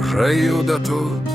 вже юда тут,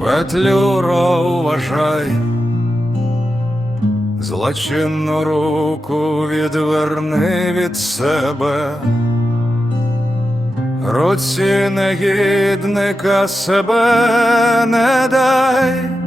Петлюро уважай, злочинну руку відверни від себе, руці негідника себе не дай.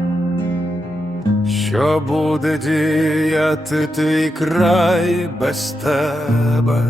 Що буде діяти твій край без тебе?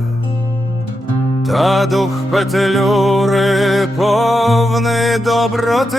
Та дух петлюри повний доброти,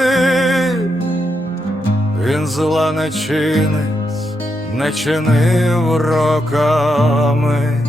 він зла не чинить, не чинив роками,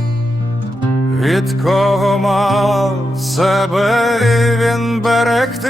від кого мав себе він берегти.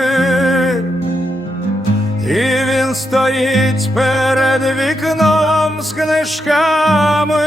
І він стоїть перед вікном з книжками,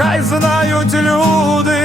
хай знають люди.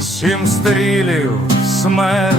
Сім стрілів, смерть,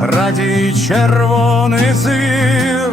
радій червоний звір,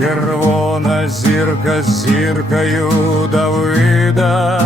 червона зірка з зіркою Давида.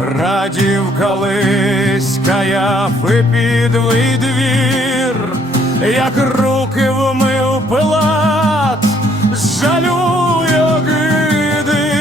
Радів колись Каяфи підлий двір, як руки вмив Пилат, жалює огиди,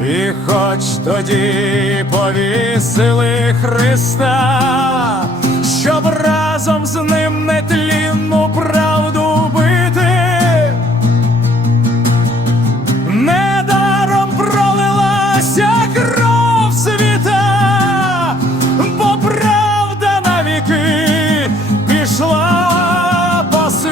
і хоч тоді повісили Христа, щоб разом з ним нетлінну правду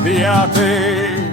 двадцять п'ятий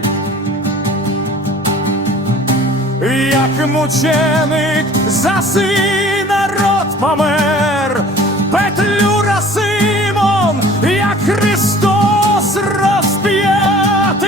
як мученик за свій народ помер, Петлюра Симон, як Христос розп'ятий.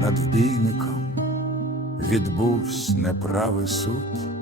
Над вбійником відбувсь неправий суд.